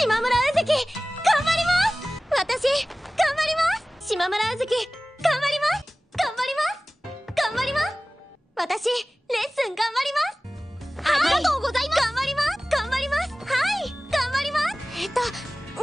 島村うずき頑張ります！私頑張ります！島村うずき頑張ります！頑張ります！頑張ります！私レッスン頑張ります！ありがとうございます！頑張ります！頑張ります！はい！頑張ります！えっと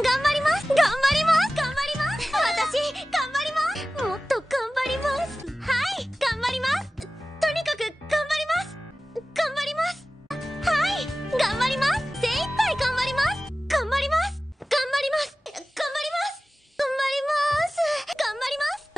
頑張ります頑張ります！頑張ります！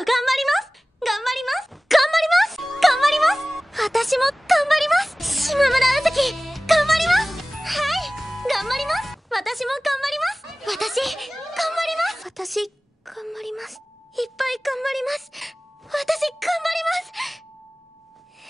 頑張ります。頑張ります。頑張ります。頑張ります。私も頑張ります。島村うずき頑張ります。はい頑張ります。私も頑張ります。私頑張ります。私頑張ります。いっぱい頑張ります。私頑張ります。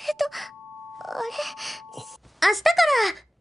えっとあれ明日か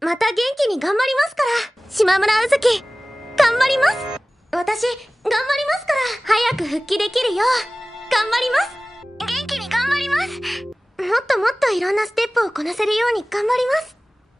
らまた元気に頑張ります。から島村うずき頑張ります。私頑張ります。から早く復帰できるよう頑張ります。元気に頑張ります。もっともっといろんなステップをこなせるように頑張ります。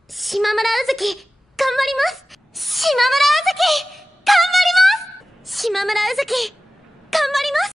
島村うずき頑張ります。島村うずき頑張ります。島村うずき